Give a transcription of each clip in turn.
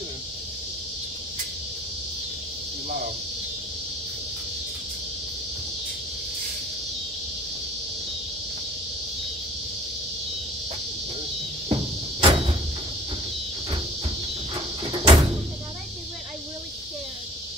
you be loud.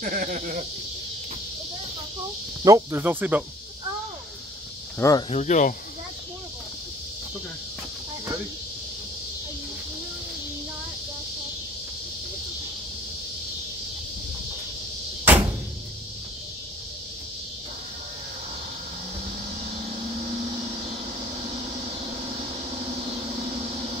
Is there a buckle? Nope, there's no seatbelt. Oh, All right, here we go. Oh. that's horrible. Okay. I, Ready?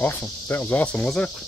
Awesome. That was awesome, wasn't it?